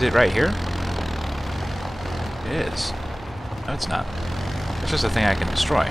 Is it right here? It is. No, it's not. It's just a thing I can destroy.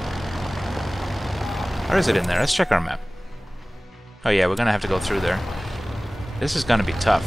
Or is it in there? Let's check our map. Oh yeah, we're gonna have to go through there. This is gonna be tough.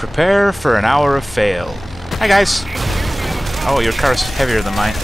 Prepare for an hour of fail. Hi guys! Oh, your car's heavier than mine.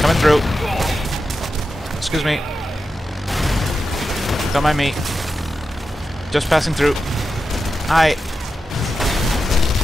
Coming through. Excuse me. Don't mind me. Just passing through. Hi.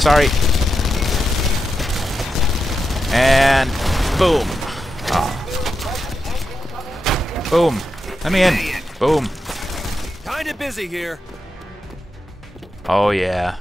Sorry. And boom. Ah. Boom. Let me in. Boom. Kinda busy here. Oh yeah.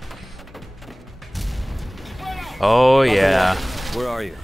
Oh yeah. Where are you?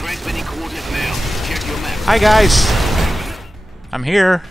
Transmitting coordinates now. Check your map. Hi guys. I'm here.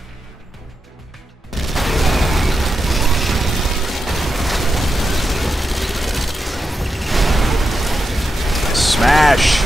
Smash.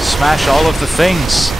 Smash all of the things.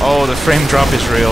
Oh, the frame drop is real.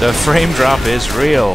The frame drop is real.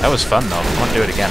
That was fun though. I want to do it again.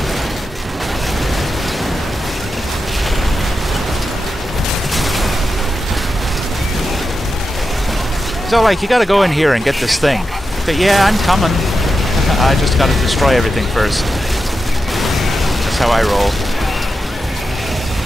So, like, you gotta go in here and get this thing. But yeah, I'm coming. I just gotta destroy everything first. That's how I roll.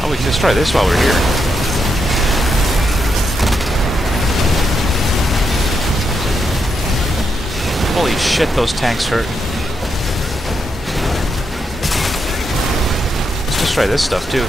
Oh, we can destroy this while we're here. Holy shit, those tanks hurt. Let's destroy this stuff, too.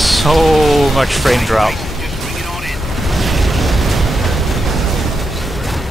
So much frame drop. Just.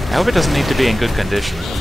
I hope it doesn't need to be in good condition.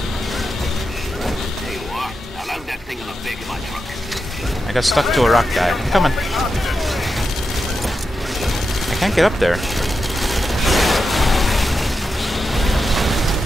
I got stuck to a rock guy. I'm coming. I can't get up there.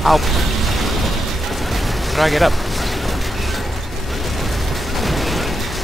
Ow. How do I get up?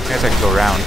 I guess I can go around.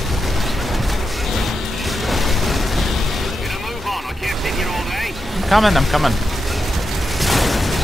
Gonna move on. I can't sit here all day. I'm coming, I'm coming.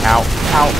Ow, ow.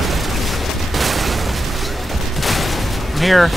I'm here.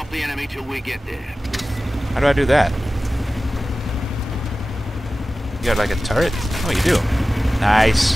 Off the enemy till we get there. How do I do that? You got like a turret? Oh, you do. Nice.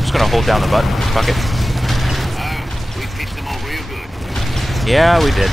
Just gonna hold down the button. Fuck it. Oh, we them all real good. Yeah, we did.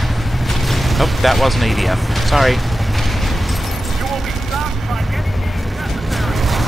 Nope, that wasn't EDF. Sorry.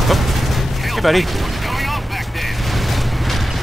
Oh. Hey, buddy.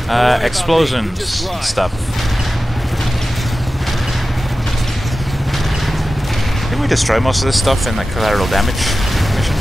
Uh, explosions stuff. Didn't we destroy most of this stuff in the collateral damage mission?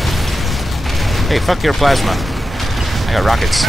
Hey, fuck your plasma. I got rockets.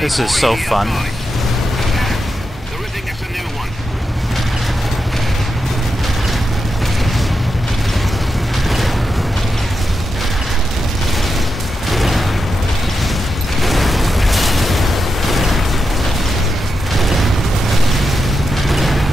This is so fun.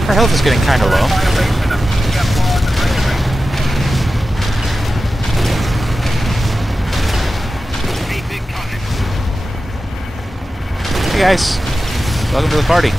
Our health is getting kind of low. Hey guys, welcome to the party.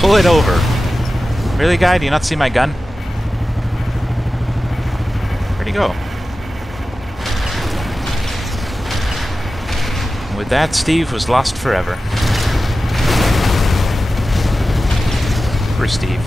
Pull it over. Really, guy? Do you not see my gun? Where'd he go? With that, Steve was lost forever. Poor Steve.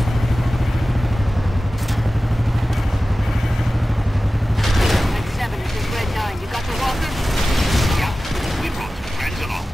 Red 7, this is Red 9. You got the walker? Yeah, we brought some friends along.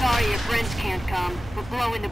Sorry your friends can't come. We're blowing.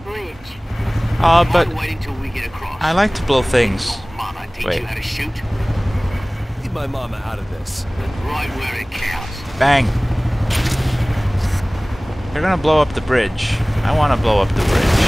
Uh, but I'm waiting till we get across. I like to blow things. Wait. you how to shoot. keep my mama out of this. Right where it counts. Bang! They're gonna blow up the bridge. I wanna blow up the bridge.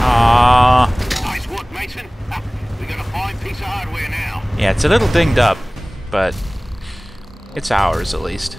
Ah. Nice work, Mason. Ah, we got a fine piece of hardware now. Yeah, it's a little dinged up, but it's ours at least.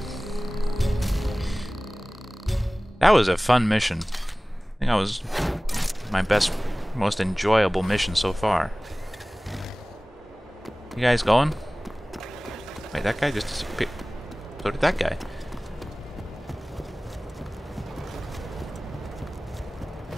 That was a fun mission. I think that was my best, most enjoyable mission so far. You guys going? Wait, that guy just disappeared. So did that guy.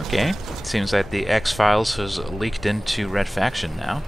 Okay, seems like the X-Files has leaked into Red Faction now.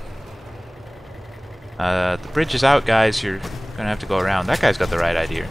Uh, the bridge is out, guys. You're gonna have to go around. That guy's got the right idea.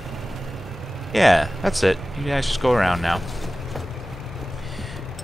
Yeah, that's it. You guys just go around now.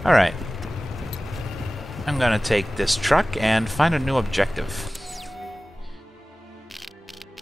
Alright. I'm gonna take this truck and find a new objective.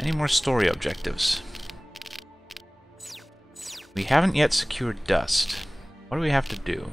Any more story objectives? We haven't yet secured dust. What do we have to do?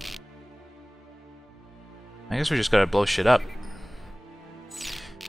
I guess we just gotta blow shit up.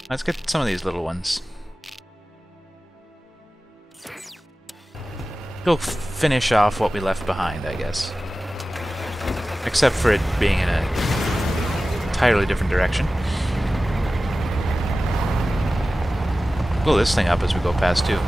Let's get some of these little ones. Go finish off what we left behind, I guess. Except for it being in a entirely different direction. Blow this thing up as we go past, too.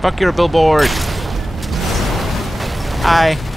Fuck your billboard! Hi!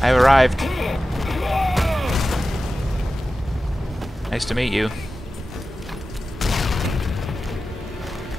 I've arrived. Nice to meet you.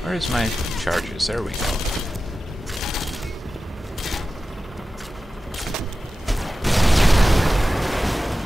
Where's my charges? There we go.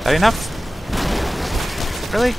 That enough? Really?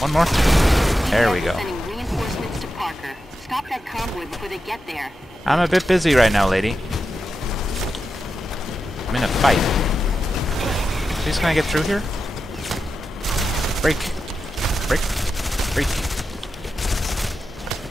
One more? There we go. Sending reinforcements to Parker. Stop that convoy before they get there. I'm a bit busy right now, lady. I'm in a fight. Please, can I get through here? Break. Break. Break.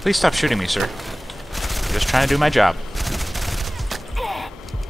Please stop shooting me, sir. I'm just trying to do my job.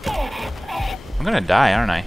I'm gonna die, aren't I?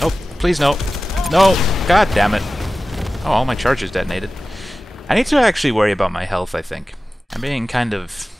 Nope. Please, no. No! God damn it. Oh, all my charges detonated. I need to actually worry about my health, I think. I'm being kind of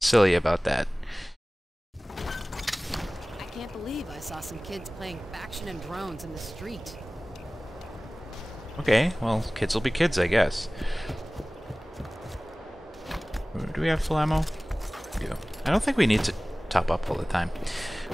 silly about that. I can't believe I saw some kids playing faction and drones in the street. Okay, well, kids will be kids, I guess. Do we have full ammo? Do. I don't think we need to top up all the time.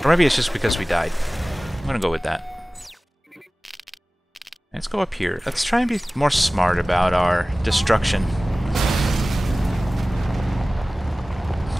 Or maybe it's just because we died. I'm gonna go with that. Let's go up here. Let's try and be more smart about our destruction.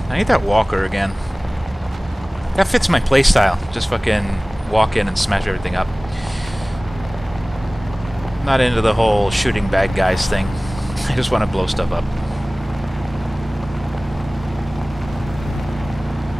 I need that walker again. That fits my playstyle. Just fucking walk in and smash everything up. Not into the whole shooting bad guys thing. I just want to blow stuff up.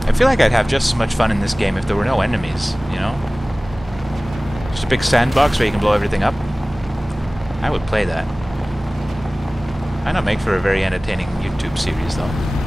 I feel like I'd have just as much fun in this game if there were no enemies, you know? Just a big sandbox where you can blow everything up. I would play that. Might not make for a very entertaining YouTube series, though.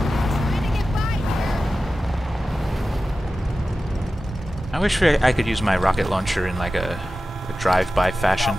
I wish I could use my rocket launcher in like a, a drive-by fashion.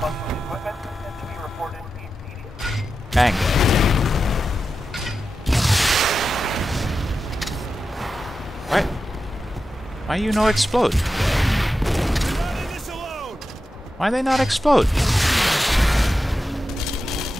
Bang. What? Why you no explode? Why they not explode?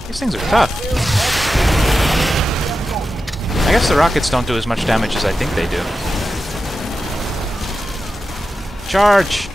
These things are tough. I guess the rockets don't do as much damage as I think they do. Charge!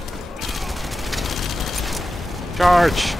Charge!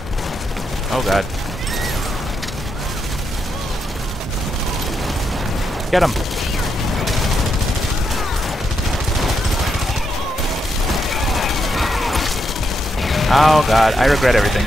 Oh god. Get him! Oh god, I regret everything.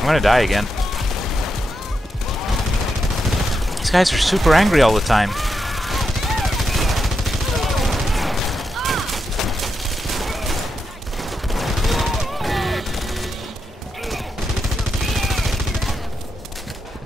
I'm gonna die again. These guys are super angry all the time.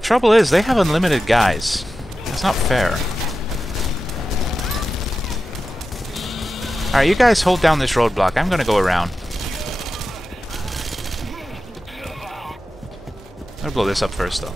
Trouble is, they have unlimited guys. It's not fair. Alright, you guys hold down this roadblock. I'm gonna go around. I'll blow this up first, though.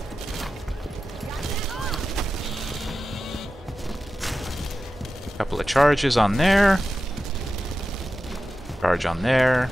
Couple of charges on there. Charge on there.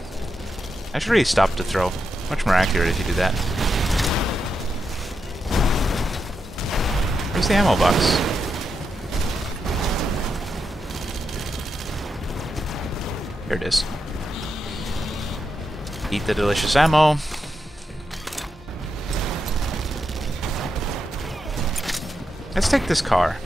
I should really stop to throw. Much more accurate if you do that. The ammo box? Here it is. Eat the delicious ammo. Let's take this car.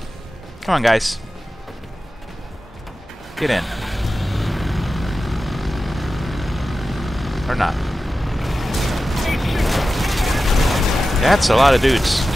Come on, guys. Get in. Or not. That's a lot of dudes.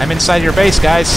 I'm inside your base, guys.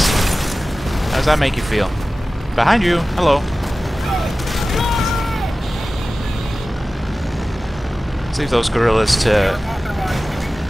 How does that make you feel? Behind you. Hello. Let's leave those guerrillas to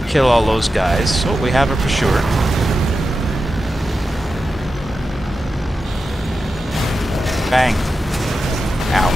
kill all those guys. Oh, we have it for sure. Bang. Ow.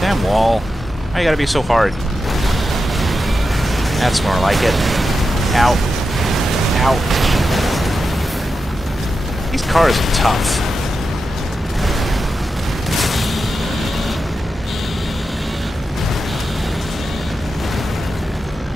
Damn wall. Why you gotta be so hard? That's more like it. Ow. Ow. These cars are tough.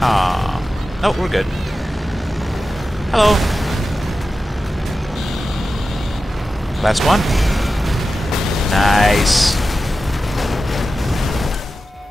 Ah. Oh, we're good. Hello. Last one. Nice.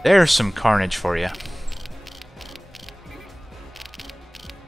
There's some carnage for you.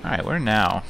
Alright, where now?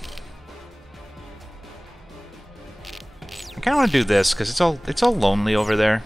I kinda wanna do this, because it's all it's all lonely over there.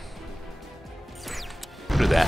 Do that.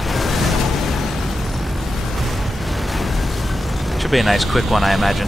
Should be a nice quick one, I imagine.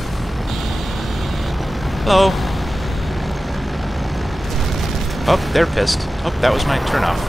Hello. Oh, they're pissed. Oh, that was my turnoff.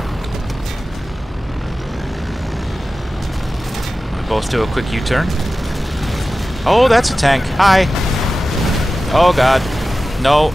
We both do a quick U-turn. Oh, that's a tank. Hi. Oh, God. No.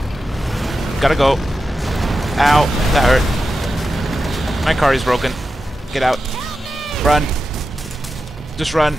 Gotta go. Ow. That hurt. My car is broken. Get out. Run. Just run.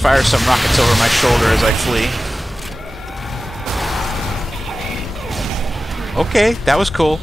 Fire some rockets over my shoulder as I flee. Okay, that was cool.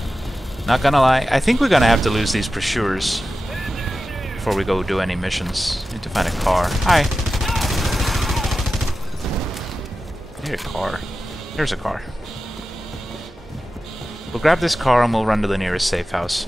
Not gonna lie. I think we're gonna have to lose these pursuers before we go do any missions. Need to find a car. Hi. Need a car. There's a car. We'll grab this car and we'll run to the nearest safe house.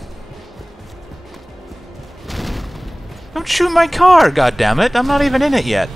Don't shoot my car, God damn it! I'm not even in it yet.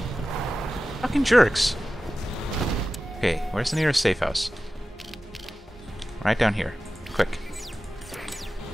Fucking jerks. Okay, where's the nearest safe house? Right down here. Quick.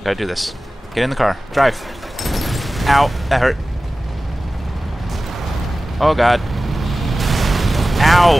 Gotta do this. Get in the car. Drive. Ow. That hurt. Oh god. Ow!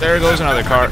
There goes another car.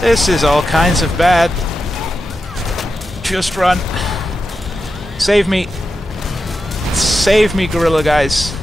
This is all kinds of bad. Just run. Save me. Save me, guerrilla guys.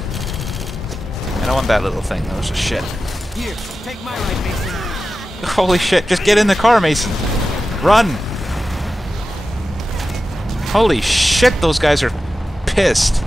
I don't want that little thing. That was just shit. Here, take my ride, Mason. Holy shit, just get in the car, Mason. Run! Holy shit, those guys are pissed.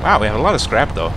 Wow, we have a lot of scrap, though.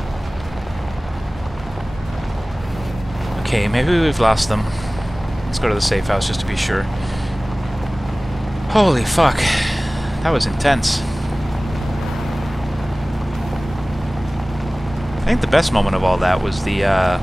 Okay, maybe we've lost them. Let's go to the safe house just to be sure. Holy fuck. That was intense. I think the best moment of all that was the, uh,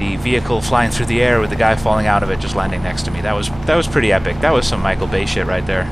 the vehicle flying through the air with the guy falling out of it just landing next to me. That was that was pretty epic. That was some Michael Bay shit right there.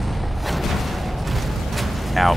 Ow.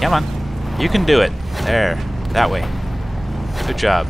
Come on. You can do it. There. That way. Good job.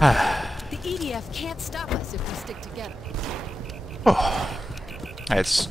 The EDF can't stop us if we stick together. Oh. Let's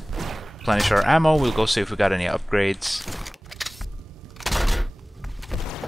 replenish our ammo. We'll go see if we got any upgrades.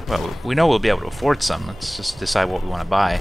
Well, we know we'll be able to afford some. Let's just decide what we want to buy.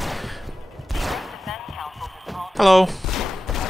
Hello.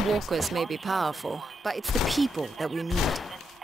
Walkers may be powerful, but it's the people that we need.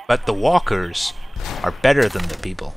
But the walkers are better than the people.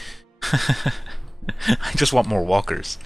I just want more walkers.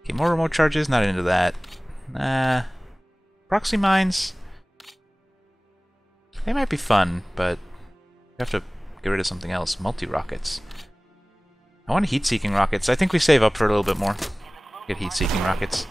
Okay, more remote charges, not into that. Nah. Proxy mines. They might be fun, but you have to get rid of something else. Multi-rockets. I want heat-seeking rockets. I think we save up for a little bit more. Get heat-seeking rockets.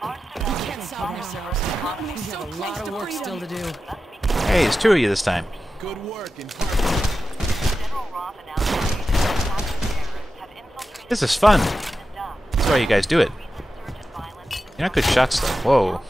Can't stop ourselves. We have a lot of work still to do. Hey, it's two of you this time. Good work in This is fun. That's why you guys do it. You're not good shots, though. Whoa.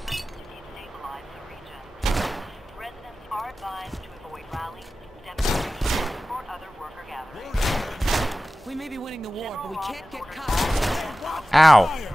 We winning the war, but we can't get caught. Ow!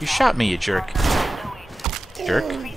You shot me, you jerk. Jerk.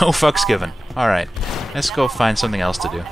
No fucks given. Alright, let's go find something else to do.